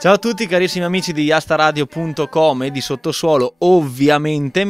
Ciao a tutti carissimi amici di yastaradio.com e di Sottosuolo ovviamente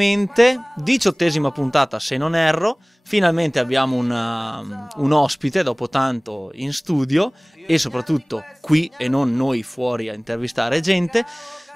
diciottesima puntata se non erro, finalmente abbiamo una, un ospite dopo tanto in studio e soprattutto qui e non noi fuori a intervistare gente,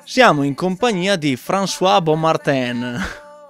siamo in compagnia di François Bonmartin.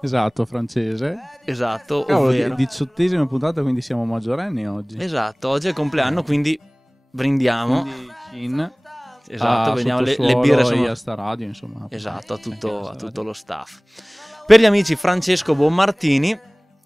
Esatto, francese. Esatto, Cavolo, ovvero. diciottesima puntata, quindi siamo maggiorenni oggi. Esatto, oggi è il compleanno, quindi brindiamo. Quindi Esatto, a vediamo le, le birre sono... a sta radio, insomma. Esatto, a tutto, a tutto radio. lo staff. Per gli amici Francesco Bonmartini,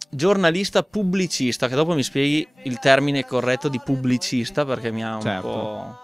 giornalista pubblicista, che dopo mi spieghi il termine corretto di pubblicista perché mi ha un Certo. po'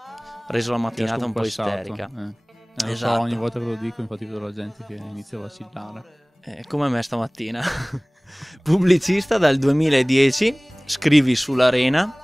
reso la mattinata un po' isterica. Eh. Eh, Esatto. so, ogni volta che lo dico, infatti vedo la gente che inizia a vacillare. Eh, come me stamattina. Pubblicista dal 2010, scrivi sull'Arena,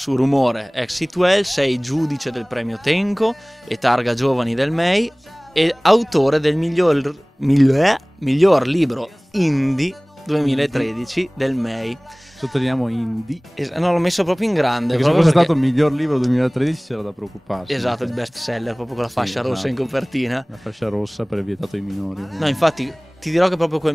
su Rumore Exitwell, sei giudice del premio Tenco e targa giovani del MEI e autore del miglior, miglior, miglior libro indie 2013 del MEI. Sottolineiamo indie. Es- no, l'ho messo proprio in grande. Perché se fosse perché- stato il miglior libro 2013 c'era da preoccuparsi. Esatto, il best seller, proprio con la Sì, fascia rossa in esatto. copertina. La fascia rossa per vietato ai minori. No, infatti ti dirò che proprio quel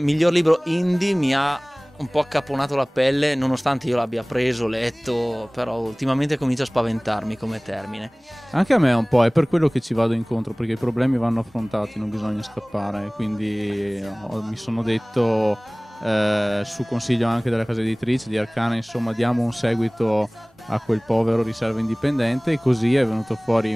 miglior libro indie mi ha un po' accapponato la pelle, nonostante io l'abbia preso, letto, però ultimamente comincia a spaventarmi come termine. Anche a me un po', è per quello che ci vado incontro, perché i problemi vanno affrontati, non bisogna scappare. Quindi ho- mi sono detto, eh, su consiglio anche della casa editrice di Arcana, insomma, diamo un seguito a quel povero riserva indipendente. E così è venuto fuori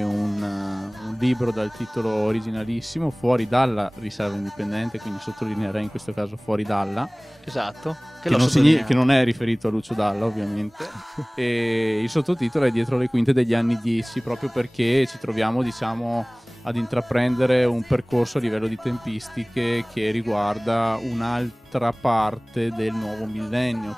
un, eh, un libro dal titolo originalissimo, fuori dalla riserva indipendente, quindi sottolineerei in questo caso fuori dalla Esatto. che, l'ho non, signi- che non è riferito a Lucio Dalla ovviamente e il sottotitolo è dietro le quinte degli anni 10 proprio perché ci troviamo diciamo ad intraprendere un percorso a livello di tempistiche che riguarda un'altra parte del nuovo millennio.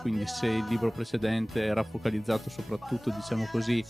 Quindi se il libro precedente era focalizzato soprattutto diciamo così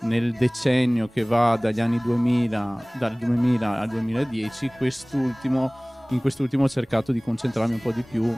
nel decennio che va dagli anni 2000 dal 2000 al 2010 quest'ultimo in quest'ultimo ho cercato di concentrarmi un po' di più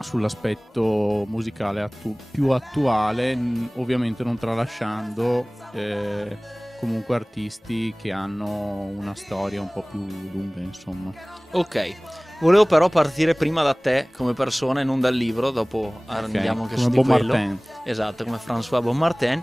sull'aspetto musicale attu- più attuale, ovviamente non tralasciando eh, comunque artisti che hanno una storia un po' più lunga, insomma. Ok. Volevo però partire prima da te come persona e non dal libro, dopo andiamo anche su di Bob quello. Martin. Esatto, come François Bonmartin.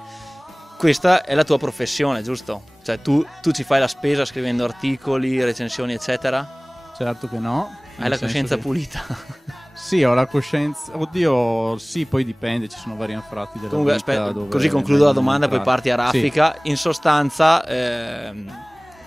Questa è la tua professione, giusto? Cioè tu, tu ci fai la spesa scrivendo articoli, recensioni, eccetera? Certo che no. Hai la coscienza che- pulita? Sì, ho la coscienza. Oddio, sì, poi dipende, ci sono vari anfratti della Comunque, aspetta, così concludo la domanda, poi parti a raffica. In sostanza, ehm,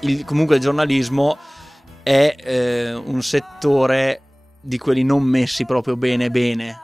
il- comunque il giornalismo è eh, un settore di quelli non messi proprio bene bene,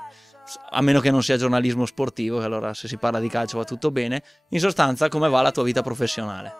a meno che non sia giornalismo sportivo, che allora se si parla di calcio va tutto bene. In sostanza, come va la tua vita professionale?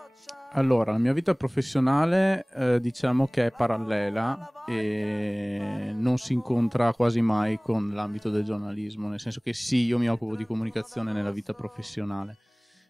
Allora, la mia vita professionale eh, diciamo che è parallela e non si incontra quasi mai con l'ambito del giornalismo, nel senso che sì, io mi occupo di comunicazione nella vita professionale.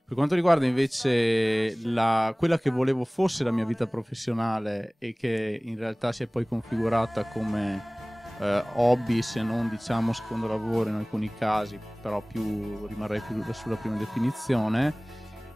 Per quanto riguarda invece la- quella che volevo fosse la mia vita professionale e che in realtà si è poi configurata come eh, hobby, se non diciamo secondo lavoro in alcuni casi, però più rimarrei più sulla prima definizione.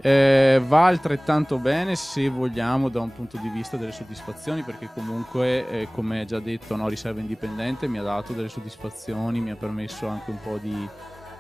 Eh, va altrettanto bene se vogliamo da un punto di vista delle soddisfazioni perché comunque eh, come già detto no, riserva indipendente mi ha dato delle soddisfazioni mi ha permesso anche un po' di,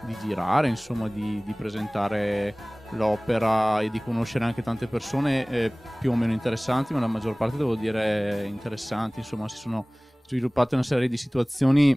di girare insomma di, di presentare l'opera e di conoscere anche tante persone eh, più o meno interessanti ma la maggior parte devo dire interessanti. Insomma si sono sviluppate una serie di situazioni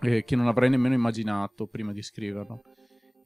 eh, che non avrei nemmeno immaginato prima di scriverlo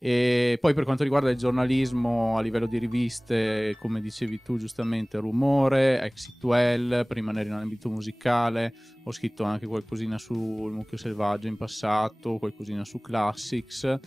e poi per quanto riguarda il giornalismo a livello di riviste, come dicevi tu giustamente, Rumore, Exitwell, prima ero in ambito musicale, ho scritto anche qualcosina sul Mucchio Selvaggio in passato, qualcosina su Classics.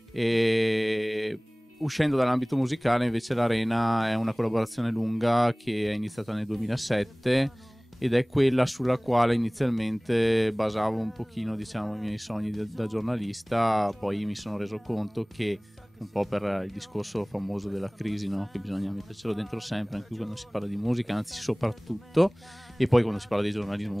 E uscendo dall'ambito musicale invece l'Arena è una collaborazione lunga che è iniziata nel 2007 ed è quella sulla quale inizialmente basavo un pochino diciamo i miei sogni da, da giornalista poi mi sono reso conto che un po' per il discorso famoso della crisi no? che bisogna mettercelo dentro sempre anche quando si parla di musica anzi soprattutto e poi quando si parla di giornalismo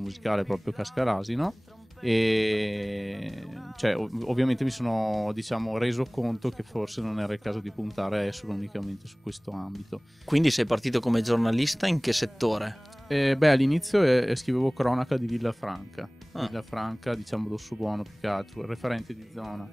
musicale proprio cascarasino e cioè, ov- ovviamente mi sono diciamo, reso conto che forse non era il caso di puntare solo unicamente su questo ambito. Quindi sei partito come giornalista in che settore? Eh, beh, all'inizio eh, scrivevo cronaca di Villafranca, Ah. Villafranca, diciamo d'Osso Buono più che altro, referente di zona.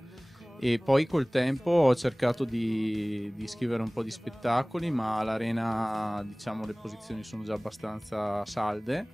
E poi col tempo ho cercato di, di scrivere un po' di spettacoli, ma all'arena diciamo le posizioni sono già abbastanza salde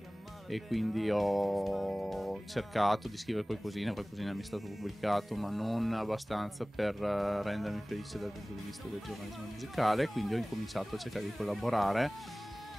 e quindi ho cercato di scrivere qualcosina, qualcosina mi è stato pubblicato, ma non abbastanza per eh, rendermi felice dal punto di vista del giornalismo musicale, quindi ho incominciato a cercare di collaborare.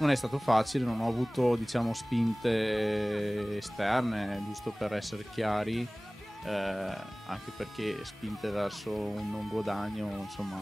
Non è stato facile, non ho avuto diciamo spinte esterne, giusto per essere chiari, eh, anche perché spinte verso un non guadagno, insomma,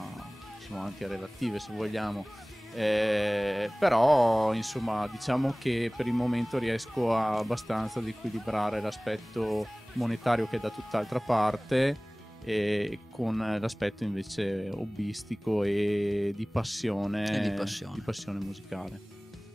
sono anche relative se vogliamo. Eh, però insomma diciamo che per il momento riesco abbastanza ad equilibrare l'aspetto monetario che è da tutt'altra parte e con l'aspetto invece hobbistico e di passione, E di passione. di passione musicale.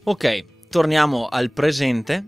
Ok, torniamo al presente.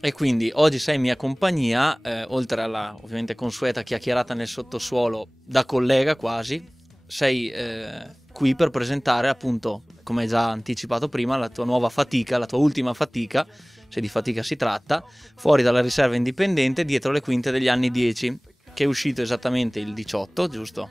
E quindi oggi sei in mia compagnia, eh, oltre alla ovviamente consueta chiacchierata nel sottosuolo da collega quasi, sei eh, qui per presentare appunto, come già anticipato prima, la tua nuova fatica, la tua ultima fatica, se di fatica si tratta, fuori dalla riserva indipendente dietro le quinte degli anni 10, che è uscito esattamente il 18, giusto?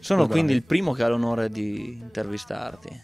Sono quindi il primo che ha l'onore di intervistarti.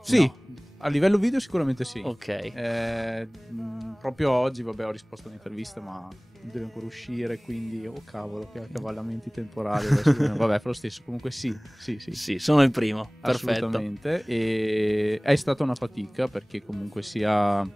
Sì, No. A livello video sicuramente sì. Ok. Eh, mh, proprio oggi, vabbè, ho risposto a un'intervista, ma deve ancora uscire, quindi, oh cavolo, che accavallamenti temporali. adesso, vabbè, per lo stesso, comunque sì, sì, sì. Sì, sono il primo. Perfetto. Assolutamente. E è stata una fatica perché comunque sia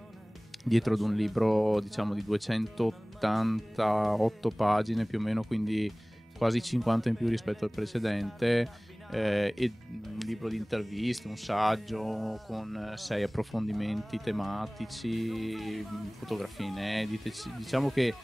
dietro ad un libro, diciamo, di 288 pagine più o meno, quindi quasi 50 in più rispetto al precedente. Eh, e un libro di interviste, un saggio con eh, sei approfondimenti tematici, fotografie inedite. ci- Diciamo che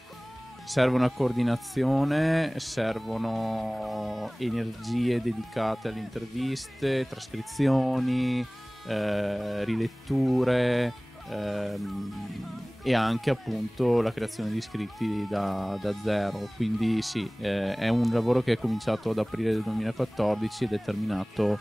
serve una coordinazione, servono energie dedicate alle interviste, trascrizioni, eh, riletture ehm, e anche appunto la creazione di scritti da, da zero. Quindi sì, eh, è un lavoro che è cominciato ad aprile del 2014 ed è terminato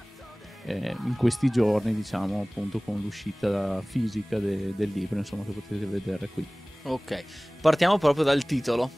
eh, in questi giorni, diciamo appunto con l'uscita fisica de- del libro, insomma che potete vedere qui. Ok, partiamo proprio dal titolo,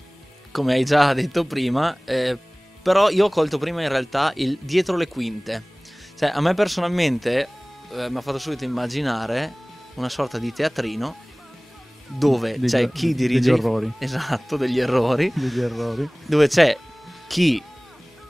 come hai già detto prima, eh, però io ho colto prima in realtà il dietro le quinte. Cioè, a me personalmente eh, mi ha fatto subito immaginare una sorta di teatrino dove Degli- c'è chi degli dirige... errori. Esatto, degli errori. Degli errori. Dove c'è chi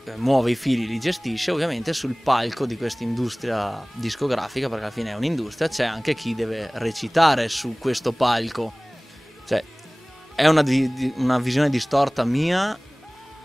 eh, muove i fili, li gestisce, ovviamente sul palco di questa industria discografica, perché alla fine è un'industria, c'è anche chi deve recitare su questo palco. Cioè, è una, di- di- una visione distorta mia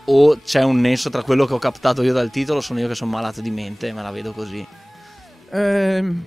o c'è un nesso tra quello che ho captato io dal titolo, sono io che sono malato di mente e me la vedo così. Ehm,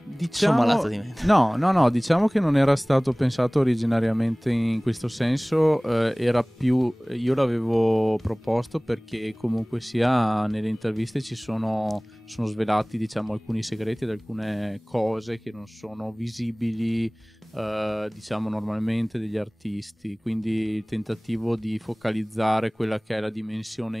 diciamo... Sono malato di mente. No, no, no, diciamo che non era stato pensato originariamente in questo senso, eh, era più, io l'avevo proposto perché comunque sia nelle interviste ci sono, sono svelati diciamo alcuni segreti ed alcune cose che non sono visibili eh, diciamo normalmente degli artisti, quindi il tentativo di focalizzare quella che è la dimensione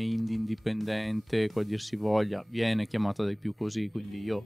indie indipendente, qual dir si voglia, viene chiamata dai più così, quindi io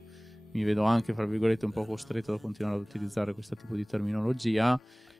mi vedo anche, fra virgolette, un po' costretto a continuare ad utilizzare questo tipo di terminologia.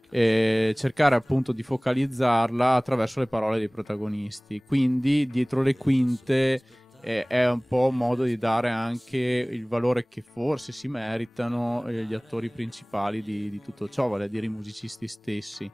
E cercare appunto di focalizzarla attraverso le parole dei protagonisti. Quindi, dietro le quinte eh, è un po' un modo di dare anche il valore che forse si meritano eh, gli attori principali di, di tutto ciò, vale a dire i musicisti stessi.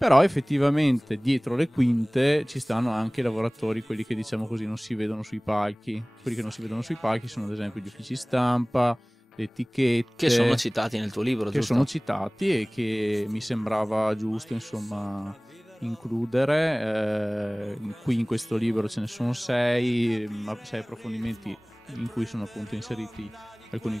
Però effettivamente dietro le quinte ci stanno anche i lavoratori, quelli che diciamo così non si vedono sui palchi. Quelli che non si vedono sui palchi sono ad esempio gli uffici stampa, le etichette. Che sono citati nel tuo libro, che giusto? sono citati e che mi sembrava giusto insomma includere. Eh, qui in questo libro ce ne sono sei, ma sei approfondimenti in cui sono appunto inseriti alcuni di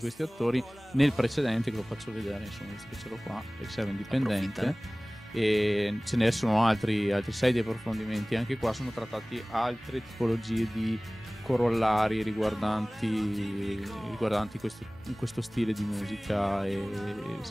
questi attori. Nel precedente, che lo faccio vedere, insomma, visto che ce l'ho qua, serve indipendente. Approfitta. E ce ne sono altri, altri sei di approfondimenti. Anche qua sono trattati altre tipologie di corollari riguardanti, riguardanti questo, questo stile di musica e,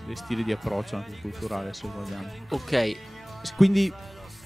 e stili di approccio anche culturale, se vogliamo. Ok, Quindi,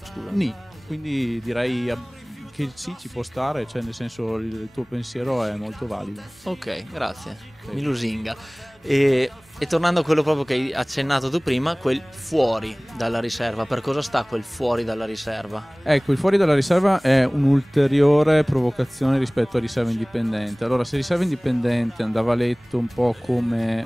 scusa. nì, quindi direi ab- che sì, ci può stare, cioè nel senso il tuo pensiero è molto valido. Ok, grazie, mi lusinga. E, e tornando a quello proprio che hai accennato tu prima, quel fuori dalla riserva, per cosa sta quel fuori dalla riserva? Ecco, il fuori dalla riserva è un'ulteriore provocazione rispetto a riserva indipendente. Allora, se riserva indipendente andava letto un po' come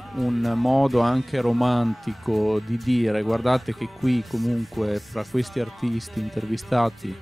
un modo anche romantico di dire guardate che qui comunque fra questi artisti intervistati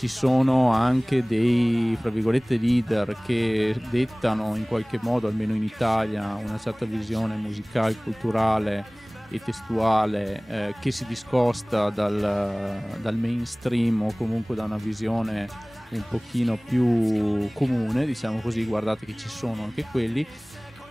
ci sono anche dei fra virgolette leader che dettano in qualche modo, almeno in Italia, una certa visione musicale, culturale e testuale eh, che si discosta dal, dal mainstream o comunque da una visione un pochino più comune, diciamo così, guardate che ci sono anche quelli.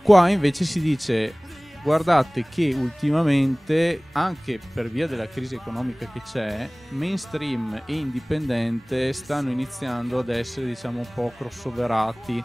Qua invece si dice guardate che ultimamente, anche per via della crisi economica che c'è, mainstream e indipendente stanno iniziando ad essere, diciamo, un po' crossoverati.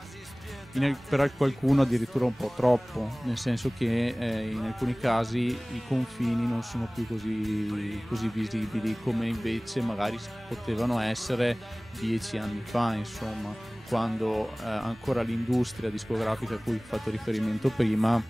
In, per qualcuno addirittura un po' troppo, nel senso che eh, in alcuni casi i confini non sono più così, così visibili come invece magari potevano essere dieci anni fa, insomma, quando eh, ancora l'industria discografica a cui ho fatto riferimento prima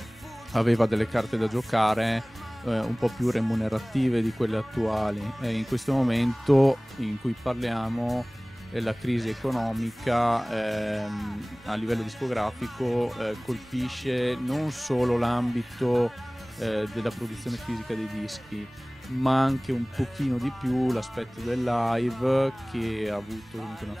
aveva delle carte da giocare eh, un po' più remunerative di quelle attuali. E in questo momento in cui parliamo eh, la crisi economica ehm, a livello discografico eh, colpisce non solo l'ambito eh, della produzione fisica dei dischi ma anche un pochino di più l'aspetto del live che ha avuto comunque una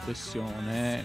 flessione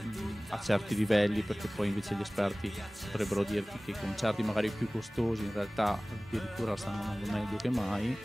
a certi livelli perché poi invece gli esperti potrebbero dirti che i concerti magari più costosi in realtà addirittura stanno andando meglio che mai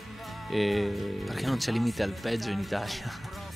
e... perché non c'è limite al peggio in Italia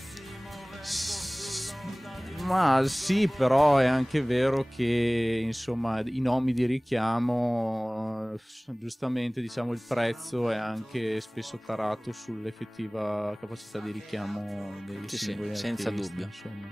ma sì, però è anche vero che insomma i nomi di richiamo, giustamente diciamo il prezzo è anche spesso tarato sull'effettiva capacità di richiamo dei sì, singoli sì, senza dubbio. Insomma.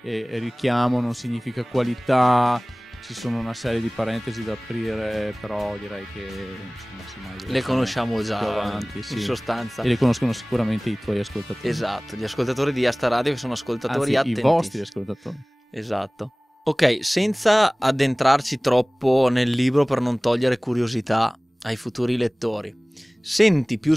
E richiamo non significa qualità, ci sono una serie di parentesi da aprire, però direi che insomma, le conosciamo già avanti, sì. in sostanza. E le conoscono sicuramente i tuoi ascoltatori. Esatto, gli ascoltatori di Asta Radio che sono ascoltatori Anzi, attenti. i vostri ascoltatori. Esatto. Ok, senza addentrarci troppo nel libro per non togliere curiosità ai futuri lettori senti più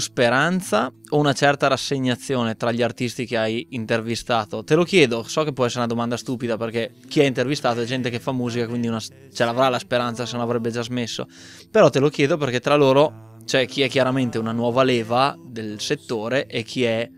speranza o una certa rassegnazione tra gli artisti che hai intervistato? Te lo chiedo, so che può essere una domanda stupida perché chi ha intervistato è gente che fa musica, quindi una, ce l'avrà la speranza se non avrebbe già smesso, però te lo chiedo perché tra loro c'è chi è chiaramente una nuova leva del settore e chi è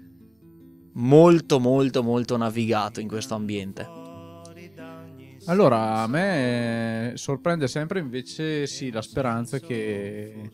molto molto molto navigato in questo ambiente. Allora, a me sorprende sempre invece sì la speranza che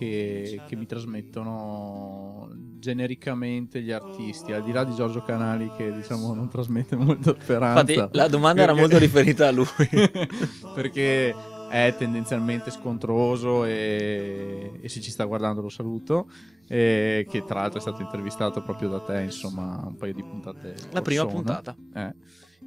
che, che, mi trasmettono genericamente gli artisti, al di là di Giorgio Canali che diciamo non trasmette molta speranza. Infatti la domanda perché... era molto riferita a lui. perché è tendenzialmente scontroso e, e, se ci sta guardando lo saluto. E che tra l'altro è stato intervistato proprio da te, insomma, un paio di puntate. La prima sono. puntata. Eh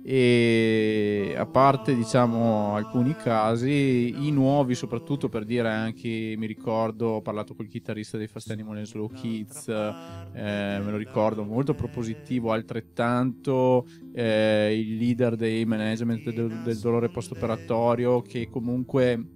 e a parte diciamo alcuni casi i nuovi soprattutto per dire anche mi ricordo ho parlato col chitarrista dei Fast Animal and Slow Kids eh, me lo ricordo molto propositivo altrettanto eh, il leader dei management del, del dolore post operatorio che comunque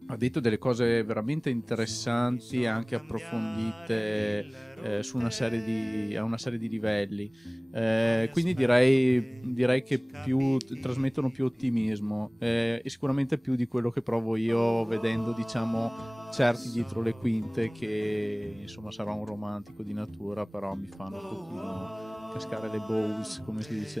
ha detto delle cose veramente interessanti anche approfondite eh, su una serie di, a una serie di livelli. Eh, quindi direi, direi, che più, trasmettono più ottimismo eh, e sicuramente più di quello che provo io vedendo diciamo certi dietro le quinte che insomma sarà un romantico di natura però mi fanno un pochino cascare le balls, come si dice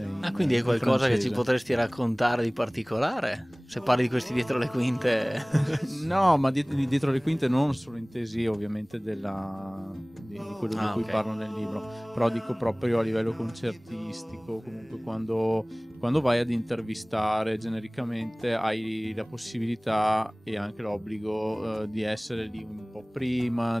in Ah, quindi è qualcosa che ci potresti raccontare di particolare? Se parli di questi dietro le quinte? no, ma dietro le quinte non solo intesi ovviamente della, di, di, quello ah, di cui okay. parlo nel libro, però dico proprio a livello concertistico, comunque quando, quando vai ad intervistare genericamente hai la possibilità e anche l'obbligo uh, di essere lì un po' prima,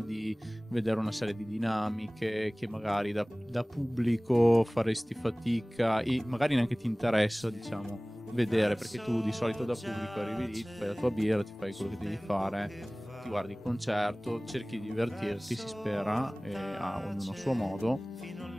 di vedere una serie di dinamiche che magari da, da pubblico faresti fatica e magari neanche ti interessa, diciamo, vedere perché tu di solito da pubblico arrivi lì, ti fai la tua birra, ti fai quello che devi fare, ti guardi il concerto, cerchi di divertirti, si spera, a ognuno a suo modo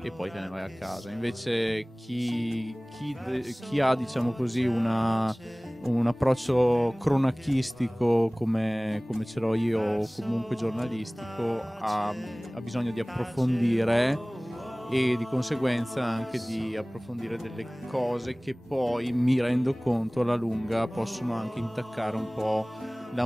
e poi te ne vai a casa. Invece chi, chi, chi ha, diciamo così, una, un approccio cronachistico come, come, ce l'ho io o comunque giornalistico ha, ha bisogno di approfondire e di conseguenza anche di approfondire delle cose che poi mi rendo conto alla lunga possono anche intaccare un po' la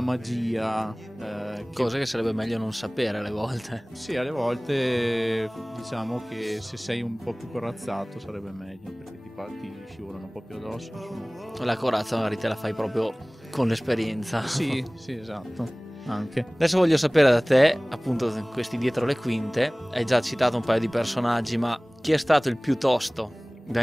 magia. Eh, che... Cose che sarebbe meglio non sapere alle volte. Sì, alle volte diciamo che se sei un po' più corazzato sarebbe meglio perché ti, ti scivolano un po' più addosso. Insomma. La corazza magari te la fai proprio con l'esperienza. Sì, sì, esatto. Anche. Adesso voglio sapere da te, appunto, questi dietro le quinte. Hai già citato un paio di personaggi, ma chi è stato il più tosto da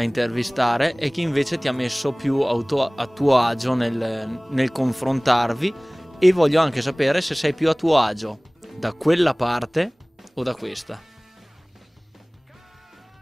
intervistare e chi invece ti ha messo più auto- a tuo agio nel, nel confrontarvi? E voglio anche sapere se sei più a tuo agio da quella parte o da questa.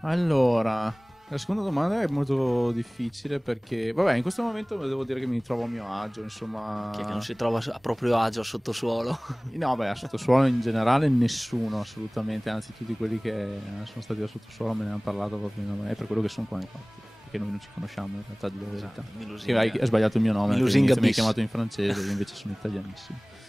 Allora, la seconda domanda è molto difficile perché, vabbè, in questo momento devo dire che mi trovo a mio agio, insomma... Chi è che non si trova a proprio agio a sottosuolo? No, beh, a sottosuolo in generale nessuno, assolutamente, anzi tutti quelli che sono stati a sottosuolo me ne hanno parlato proprio, è per quello che sono qua infatti, perché noi non ci conosciamo in realtà di la verità. Esatto, hai, hai, sbagliato il mio nome, mi hai chiamato in francese, io invece sono italianissimo.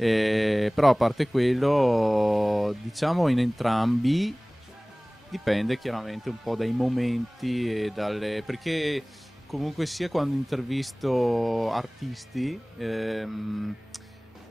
Eh, però a parte quello, diciamo in entrambi Dipende chiaramente un po' dai momenti e dalle... perché comunque sia quando intervisto artisti ehm,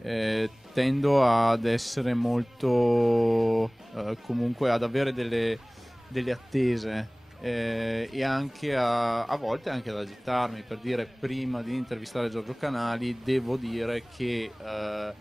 eh, tendo ad essere molto eh, comunque ad avere delle, delle attese eh, e anche a, a, volte anche ad agitarmi per dire prima di intervistare Giorgio Canali devo dire che eh,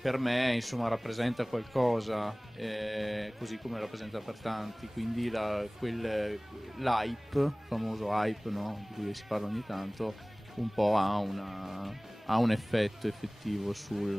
per me insomma rappresenta qualcosa eh, così come rappresenta per tanti quindi la, quel, l'hype famoso hype no? di cui si parla ogni tanto un po' ha, una, ha un effetto effettivo sul,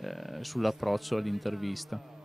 eh, sull'approccio all'intervista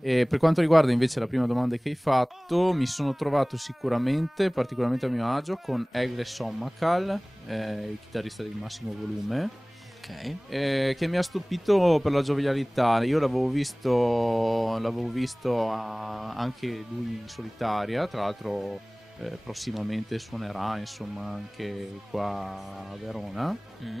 e per quanto riguarda invece la prima domanda che hai fatto, mi sono trovato sicuramente particolarmente a mio agio con Egle Sommakal, eh, il chitarrista del massimo volume, Okay. Eh, che mi ha stupito per la giovialità. Io l'avevo visto, l'avevo visto a, anche lui in solitaria, tra l'altro eh, prossimamente suonerà insomma anche qua a Verona, mm.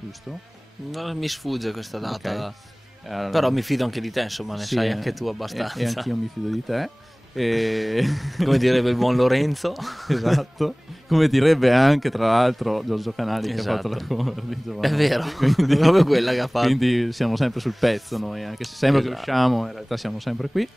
giusto? Non mi sfugge questa data. Okay. Allora, Però mi fido anche di te, insomma, ne sì, sai anche tu abbastanza. E, e anch'io mi fido di te. E... Come direbbe il buon Lorenzo. esatto. Come direbbe anche, tra l'altro, Giorgio Canali esatto. che ha fatto la esatto. cover di Giovanni. È vero, quindi, proprio quella che ha fatto. Quindi siamo sempre sul pezzo noi, anche se sembra esatto. che usciamo, in realtà siamo sempre qui.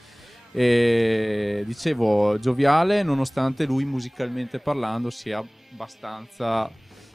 E dicevo, gioviale, nonostante lui musicalmente parlando sia abbastanza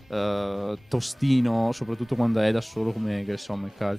uh, tostino, soprattutto quando è da solo come Gelson McCall.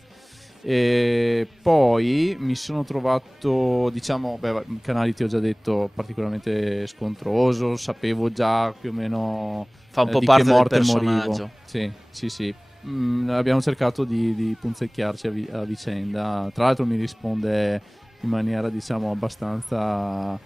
E poi mi sono trovato, diciamo, beh, canali ti ho già detto, particolarmente scontroso, sapevo già più o meno fa un eh, po' parte del personaggio. Morivo. Sì, sì, sì. Mm, abbiamo cercato di, di punzecchiarci a, vi- a, vicenda. Tra l'altro mi risponde in maniera, diciamo, abbastanza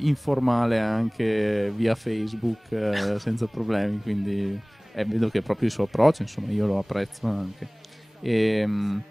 informale anche via Facebook eh, senza problemi, quindi eh, vedo che è proprio il suo approccio, insomma, io lo apprezzo anche. E, ehm,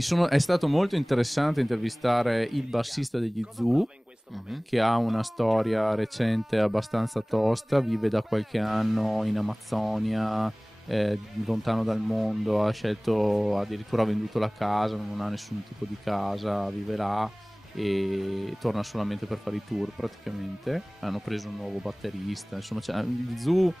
sono, è stato molto interessante intervistare il bassista degli Zoo, uh-huh. che ha una storia recente abbastanza tosta, vive da qualche anno in Amazzonia, eh, lontano dal mondo, ha scelto, addirittura ha venduto la casa, non ha nessun tipo di casa, vive là e torna solamente per fare i tour praticamente. Hanno preso un nuovo batterista, insomma, cioè, gli Zoo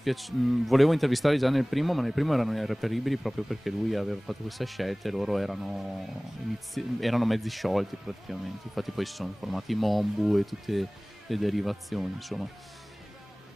piaci- mm, volevo intervistarli già nel primo, ma nel primo erano irreperibili proprio perché lui aveva fatto questa scelta e loro erano, inizi- erano mezzi sciolti praticamente. Infatti poi si sono formati i Mombu e tutte le derivazioni, insomma.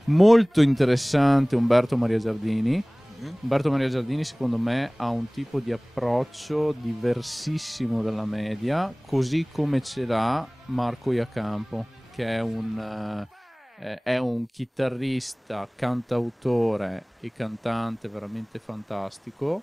Molto interessante Umberto Maria Giardini. Mm-hmm. Umberto Maria Giardini secondo me ha un tipo di approccio diversissimo dalla media, così come ce l'ha Marco Iacampo, che è un... Uh, eh, è un chitarrista, cantautore e cantante veramente fantastico,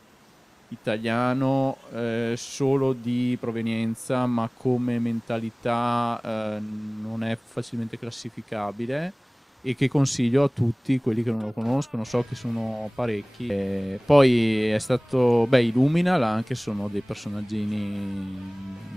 italiano eh, solo di provenienza, ma come mentalità eh, non è facilmente classificabile e che consiglio a tutti quelli che non lo conoscono, so che sono parecchi. E poi è stato, beh, Illumina, là anche sono dei personaggini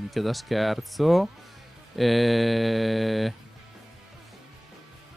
mica da scherzo Eh...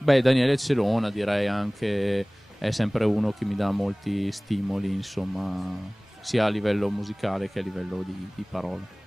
Beh, Daniele Celona direi anche è sempre uno che mi dà molti stimoli, insomma, sia a livello musicale che a livello di, di parole.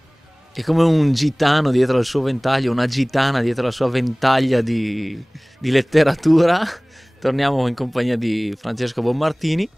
È come un gitano dietro al suo ventaglio, una gitana dietro la sua ventaglia di, di letteratura. Torniamo in compagnia di Francesco Bommartini.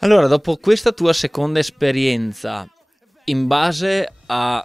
Allora, dopo questa tua seconda esperienza, in base a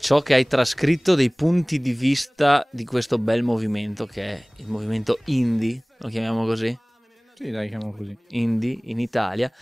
ciò che hai trascritto dei punti di vista di questo bel movimento che è il movimento indie, lo chiamiamo così? Sì, dai, chiamiamo così. Indie in Italia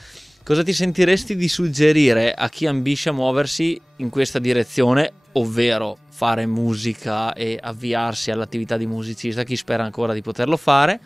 cosa ti sentiresti di suggerire a chi ambisce a muoversi in questa direzione, ovvero fare musica e avviarsi all'attività di musicista, chi spera ancora di poterlo fare,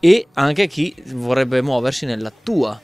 e anche chi vorrebbe muoversi nella tua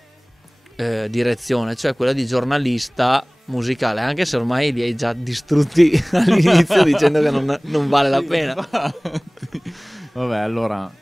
eh, direzione, cioè quella di giornalista musicale, anche se ormai li hai già distrutti all'inizio dicendo che non, non vale la pena. Vabbè, allora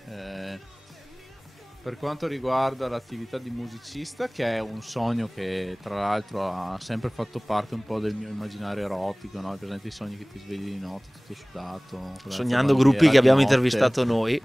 per quanto riguarda l'attività di musicista, che è un sogno che tra l'altro ha sempre fatto parte un po' del mio immaginario erotico, no? presente i sogni che ti svegli di notte tutto sudato. Sognando gruppi che abbiamo notte. intervistato noi.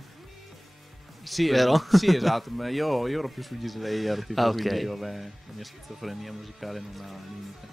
Sì, vero? sì esatto, ma io, io, ero più sugli Slayer, tipo, ah, okay. quindi vabbè, la mia schizofrenia musicale non ha limite.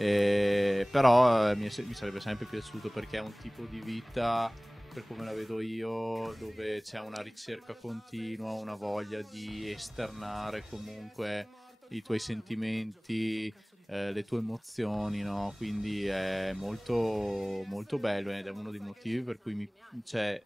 E, però eh, mi, mi sarebbe sempre piaciuto perché è un tipo di vita per come la vedo io, dove c'è una ricerca continua, una voglia di esternare comunque i tuoi sentimenti, eh, le tue emozioni, no? Quindi è molto, molto bello ed è uno dei motivi per cui mi, cioè,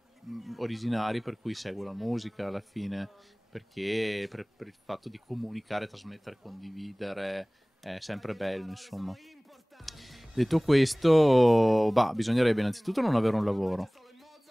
originari per cui seguo la musica alla fine, perché per, per il fatto di comunicare, trasmettere, condividere è sempre bello, insomma. Detto questo, bah, bisognerebbe innanzitutto non avere un lavoro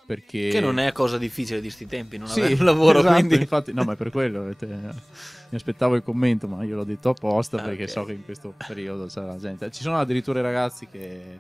perché... Che non è cosa difficile di sti tempi, non sì, avere un lavoro. Esatto, quindi... infatti, no, ma è per quello. Avete... Mi aspettavo il commento, ma io l'ho detto apposta ah, perché okay. so che in questo periodo c'è la gente. Ci sono addirittura ragazzi che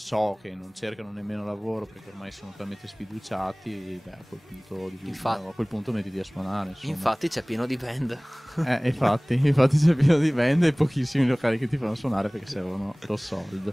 so che non cercano nemmeno lavoro perché ormai sono talmente sfiduciati. Beh, a quel punto, di... infatti, a quel punto mettiti a suonare. Insomma. Infatti c'è pieno di band. Eh, infatti, infatti c'è pieno di band e pochissimi locali che ti fanno suonare perché servono lo soldo.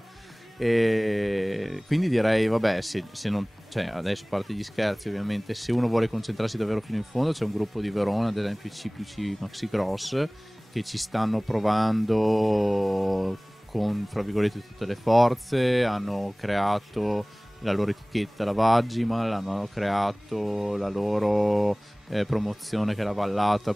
E quindi direi, vabbè, se, se non cioè adesso a parte gli scherzi ovviamente, se uno vuole concentrarsi davvero fino in fondo c'è un gruppo di Verona, ad esempio CPC Maxi Cross, che ci stanno provando con, fra virgolette, tutte le forze, hanno creato la loro etichetta, la Vagimal, hanno creato la loro eh, promozione che è la Vallata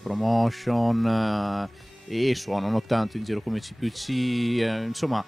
Promotion eh, e suonano tanto in giro come CPC, eh, insomma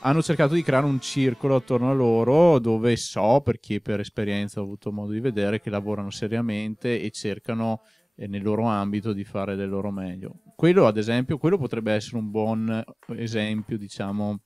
hanno cercato di creare un circolo attorno a loro dove so, perché per esperienza ho avuto modo di vedere, che lavorano seriamente e cercano nel loro ambito di fare del loro meglio. Quello, ad esempio, quello potrebbe essere un buon esempio, diciamo,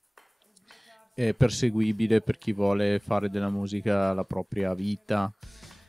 eh, perseguibile per chi vuole fare della musica la propria vita.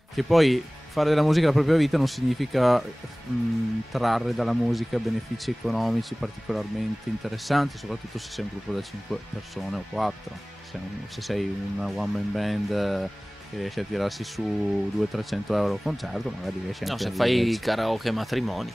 Che poi fare della musica la propria vita non significa mh, trarre dalla musica benefici economici particolarmente interessanti, soprattutto se sei un gruppo da 5 persone o 4. Se, un, se sei una one man band eh, che riesce a tirarsi su 200-300 euro al concerto, magari riesci anche no, a... No, se fai karaoke matrimoni.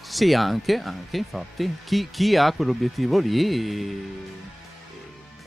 Sì, anche, anche infatti. Chi, chi ha quell'obiettivo lì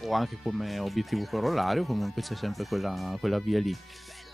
o anche come obiettivo corollario, comunque c'è sempre quella, quella via lì.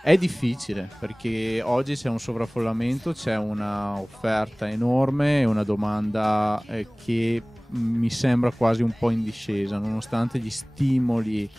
È difficile perché oggi c'è un sovraffollamento, c'è una offerta enorme e una domanda eh, che mi sembra quasi un po' in discesa, nonostante gli stimoli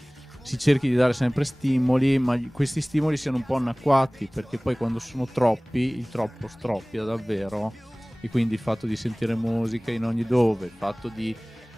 si cerchi di dare sempre stimoli, ma questi stimoli siano un po' anacquati perché poi quando sono troppi, il troppo stroppia davvero e quindi il fatto di sentire musica in ogni dove, il fatto di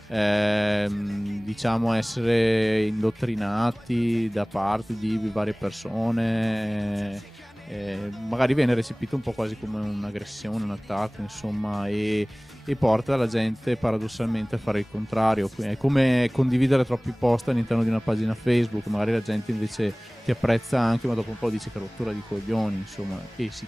ehm, diciamo essere indottrinati da parte di varie persone eh, magari viene recepito un po' quasi come un'aggressione, un attacco insomma e, e, porta la gente paradossalmente a fare il contrario. È come condividere troppi post all'interno di una pagina Facebook. Magari la gente invece ti apprezza anche ma dopo un po' dice che rottura di coglioni insomma e si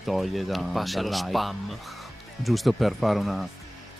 toglie da, passa lo spam. Giusto per fare una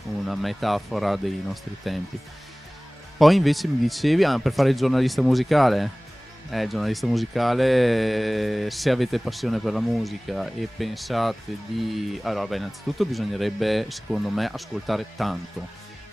una metafora dei nostri tempi. Poi invece mi dicevi, ah, per fare il giornalista musicale, eh, giornalista musicale, se avete passione per la musica e pensate di... Allora, beh, innanzitutto bisognerebbe, secondo me, ascoltare tanto,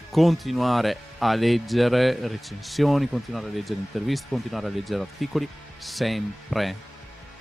continuare a leggere recensioni, continuare a leggere interviste, continuare a leggere articoli, sempre.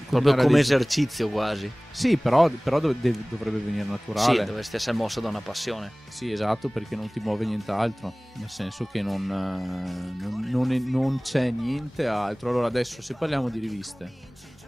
Proprio come esercizio quasi. Sì, però, però dov- dovrebbe venire naturale. Sì, dovresti essere mosso da una passione. Sì, esatto, perché non ti muove nient'altro, nel senso che non, eh, non- non è- non c'è niente altro. Allora adesso se parliamo di riviste,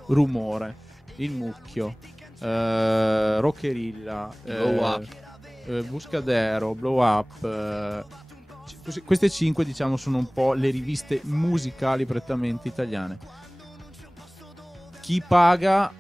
Rumore, Il Mucchio, eh, Roccherilla, Blow Up. eh, Buscadero, Blow Up, eh, c- queste cinque diciamo sono un po' le riviste musicali prettamente italiane. Chi paga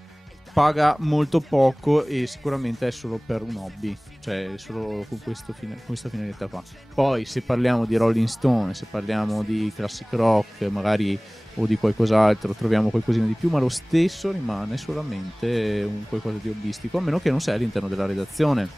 paga molto poco e sicuramente è solo per un hobby, cioè solo con, fine- con questa finalità qua. Poi se parliamo di Rolling Stone, se parliamo di classic rock, magari o di qualcos'altro, troviamo qualcosina di più, ma lo stesso rimane solamente un qualcosa di hobbistico, a meno che non sia all'interno della redazione.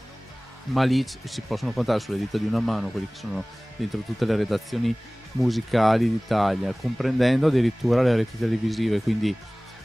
Ma lì si possono contare sulle dita di una mano quelli che sono dentro tutte le redazioni musicali d'Italia, comprendendo addirittura le reti televisive, quindi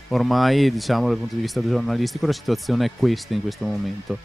ormai diciamo dal punto di vista giornalistico la situazione è questa in questo momento.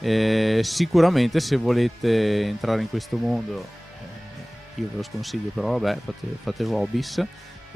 Eh, sicuramente se volete entrare in questo mondo eh, io ve lo sconsiglio però vabbè fate, fate hobbies.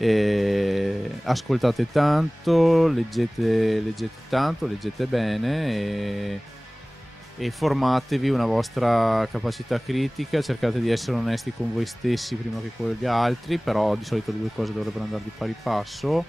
Eh, ascoltate tanto leggete, leggete tanto leggete bene e, e formatevi una vostra capacità critica cercate di essere onesti con voi stessi prima che con gli altri però di solito le due cose dovrebbero andare di pari passo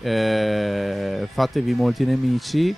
eh, fatevi molti nemici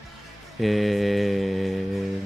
e,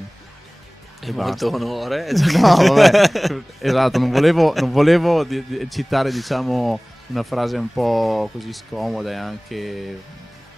È e molto basta. onore. no vabbè esatto non volevo, non volevo di- di- citare diciamo una frase un po' così scomoda e anche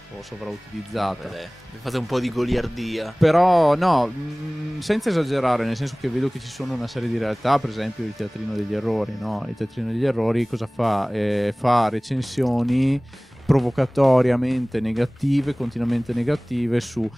un po' sovrautilizzata Vabbè, fate un po' di goliardia. però no, mh, senza esagerare, nel senso che vedo che ci sono una serie di realtà, per esempio il teatrino degli errori, no? Il teatrino degli errori cosa fa? Eh, fa recensioni provocatoriamente negative, continuamente negative su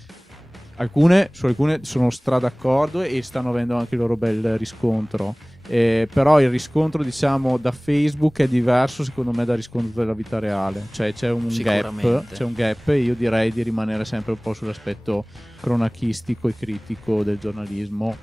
alcune, su alcune sono stra d'accordo e stanno avendo anche il loro bel riscontro. Eh, però il riscontro diciamo da Facebook è diverso secondo me dal riscontro della vita reale. Cioè c'è un gap c'è un gap e io direi di rimanere sempre un po' sull'aspetto cronachistico e critico del giornalismo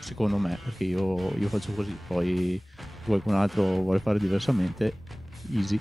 secondo me perché io, io faccio così. Poi qualcun altro vuole fare diversamente easy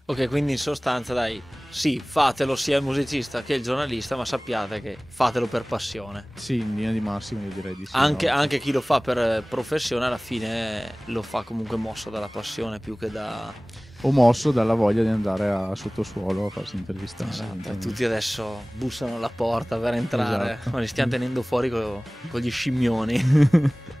Ok, quindi in sostanza, dai, sì, fatelo sia il musicista che il giornalista, ma sappiate che fatelo per passione. sì in linea di massima io direi di sì anche, no? anche chi lo fa per professione, alla fine lo fa comunque mosso dalla passione più che da. O mosso dalla voglia di andare a sottosuolo a farsi intervistare Esatto, e tutti adesso bussano alla porta per entrare, Esatto. ma li stiamo tenendo fuori co- con gli scimmioni.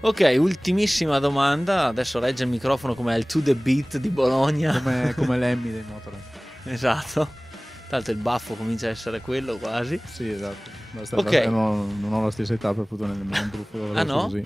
ok, ultimissima domanda. Adesso regge il microfono come il To The Beat di Bologna. come, come l'Emmy dei Motorhead esatto. Tanto il baffo comincia a essere quello quasi. Sì, esatto. Basta- Ok. non, non ho la stessa età per nemmeno un truffo Ah, no? così.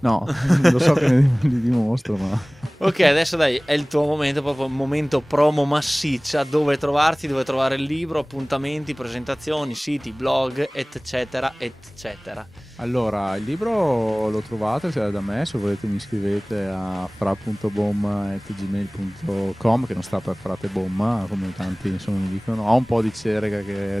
No, lo so che ne li dimostro, ma Ok, adesso dai, è il tuo momento, proprio momento promo massiccia, dove trovarti, dove trovare il libro, appuntamenti, presentazioni, siti, blog, eccetera, eccetera. allora il libro lo trovate se è da me, se volete mi scrivete a fra.bomma.gmail.com che non sta per frate bomma, come tanti insomma mi dicono. Ha un po' di cerega che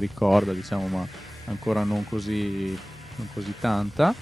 ricorda, diciamo, ma ancora non così, non così tanta.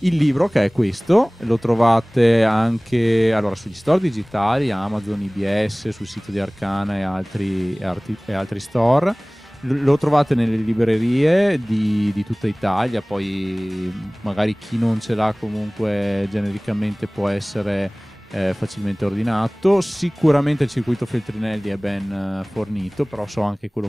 Il libro che è questo lo trovate anche allora, sugli store digitali, Amazon, IBS, sul sito di Arcana e altri, e altri, store. Lo trovate nelle librerie di, di tutta Italia, poi magari chi non ce l'ha comunque genericamente può essere eh, facilmente ordinato. Sicuramente il circuito Feltrinelli è ben eh, fornito, però so anche quello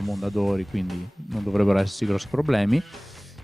Mondadori, quindi non dovrebbero esserci grossi problemi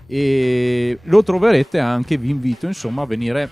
e lo troverete anche vi invito insomma a venire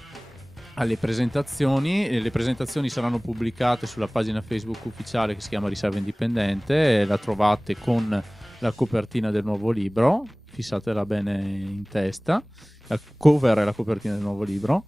alle presentazioni. Le presentazioni saranno pubblicate sulla pagina Facebook ufficiale che si chiama Riserva Indipendente. La trovate con la copertina del nuovo libro. Fissatela bene in testa. La cover è la copertina del nuovo libro.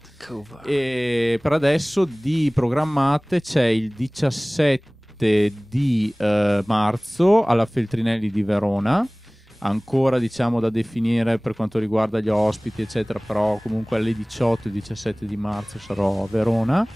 E per adesso di programmate c'è il 17 di eh, marzo alla Feltrinelli di Verona ancora diciamo da definire per quanto riguarda gli ospiti eccetera però comunque alle 18 e 17 di marzo sarò a Verona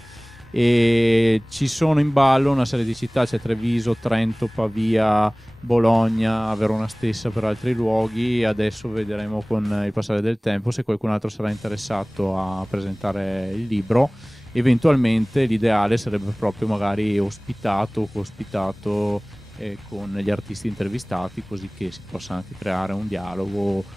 e ci sono in ballo una serie di città, c'è Treviso, Trento, Pavia, Bologna, Verona stessa per altri luoghi. Adesso vedremo con il passare del tempo se qualcun altro sarà interessato a presentare il libro. Eventualmente l'ideale sarebbe proprio magari ospitato o ospitato eh, con gli artisti intervistati così che si possa anche creare un dialogo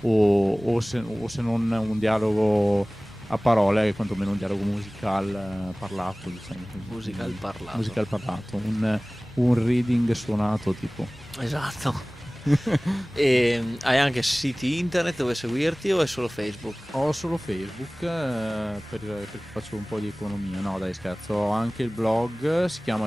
o, o, se, o se non un dialogo a parole, quantomeno un dialogo musical eh, parlato. Diciamo, musical parlato. Musical parlato, un, un reading suonato tipo. Esatto. e hai anche siti internet dove seguirti o è solo Facebook? Ho solo Facebook eh, per, perché faccio un po' di economia. No, dai, scherzo. Ho anche il blog, si chiama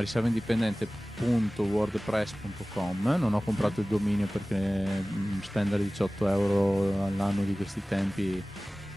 riservaindipendente.wordpress.com. Non ho comprato il dominio perché mm, spendere 18 euro all'anno di questi tempi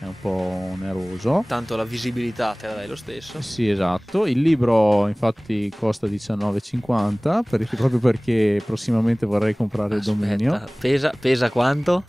è un po' oneroso. Tanto la visibilità te la dai lo stesso. Sì, esatto. Il libro infatti costa 19,50 perché, proprio perché prossimamente vorrei comprare Aspetta, il dominio. Pesa, pesa quanto?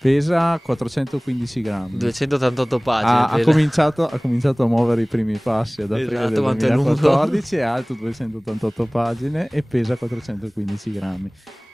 Pesa 415 grammi. 288 pagine. Ha, ha, cominciato, ha, cominciato, a muovere i primi passi ad aprile esatto, del 2014, è, è alto 288 pagine e pesa 415 grammi.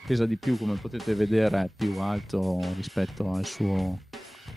Pesa di più, come potete vedere, è più alto rispetto al suo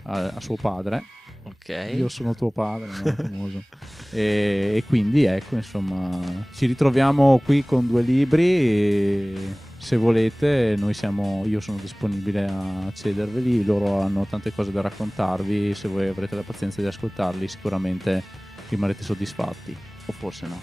a, a suo padre. Ok. Io sono tuo padre, no? famoso. e, e, quindi ecco, insomma, ci ritroviamo qui con due libri. E se volete, noi siamo, io sono disponibile a cederveli. Loro hanno tante cose da raccontarvi. Se voi avrete la pazienza di ascoltarli, sicuramente rimarrete soddisfatti, o forse no.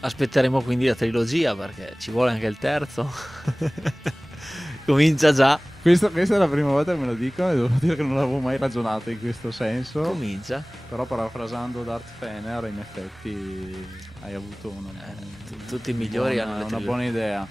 Aspetteremo quindi la trilogia perché ci vuole anche il terzo. Comincia già. Questa, questa, è la prima volta che me lo dicono e devo dire che non l'avevo mai ragionato in questo senso. Comincia. Però parafrasando Darth Fener, in effetti hai avuto una, eh, tutti i migliori buona, hanno una buona idea.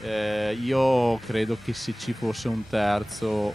Eh, io credo che se ci fosse un terzo,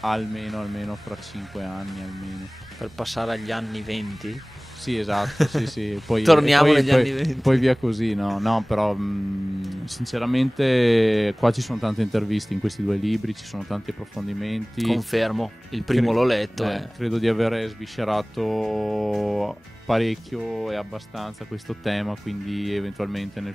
almeno, almeno fra 5 anni, almeno. Per passare agli anni 20? Sì, esatto, sì, sì. Poi, Torniamo poi, negli poi, anni 20. Poi via così, no? No, però mh, sinceramente qua ci sono tante interviste in questi due libri, ci sono tanti approfondimenti. Confermo, il primo Cre- l'ho letto. Eh, eh. Credo di aver sviscerato parecchio e abbastanza questo tema, quindi eventualmente nel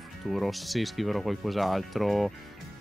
futuro se scriverò qualcos'altro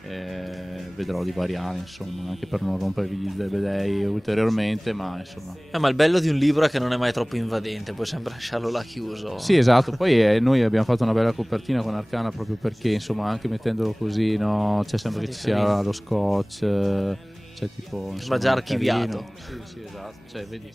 eh, vedrò di variare insomma anche per non rompervi gli zebedei ulteriormente ma insomma. Eh, ma il bello di un libro è che non è mai troppo invadente puoi sempre lasciarlo là chiuso. Sì esatto poi eh, noi abbiamo fatto una bella copertina con Arcana proprio perché insomma anche mettendolo così no, c'è sempre che ci sia lo scotch c'è tipo insomma, già archiviato sì sì esatto cioè vedi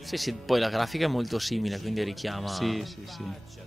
sì, sì, poi la grafica è molto simile, quindi richiama. Sì, sì, sì.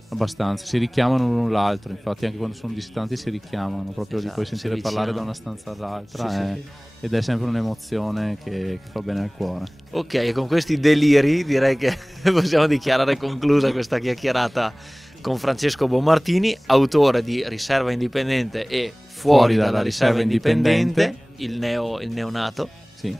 Abbastanza. Si richiamano l'uno l'altro, infatti, anche quando sono distanti si richiamano. Proprio esatto, li puoi sentire parlare da una stanza all'altra. Sì, è... sì, sì. Ed è sempre un'emozione che, che, fa bene al cuore. Ok, con questi deliri direi che possiamo dichiarare conclusa questa chiacchierata con Francesco Bommartini, autore di Riserva Indipendente e Fuori, Fuori dalla, dalla, Riserva, Indipendente, Indipendente il, neo, il neonato. Sì.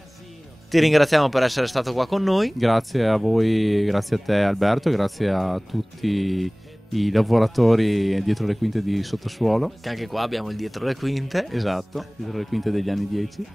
Ti ringraziamo per essere stato qua con noi. Grazie a voi, grazie a te Alberto, grazie a tutti i lavoratori dietro le quinte di sottosuolo. Che anche qua abbiamo il dietro le quinte. Esatto, dietro le quinte degli anni 10.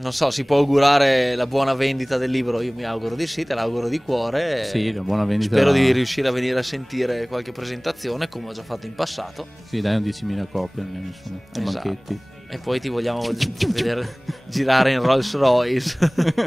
Non so, si può augurare la buona vendita del libro? Io mi auguro di sì, te l'auguro di cuore. Sì, la buona vendita. Spero di riuscire a venire a sentire qualche presentazione come ho già fatto in passato. Sì, dai un 10.000 copie almeno, insomma, ai esatto. banchetti e poi ti vogliamo vedere girare in Rolls Royce.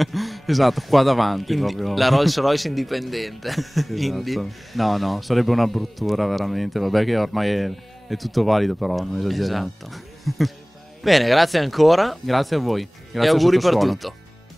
esatto, qua davanti Indi- proprio. La Rolls Royce indipendente. esatto. No, no, sarebbe una bruttura veramente. Vabbè che ormai è, è tutto valido però, non esageriamo. Esatto. Bene, grazie ancora. Grazie a voi. Grazie e auguri per tutto.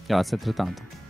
Grazie altrettanto.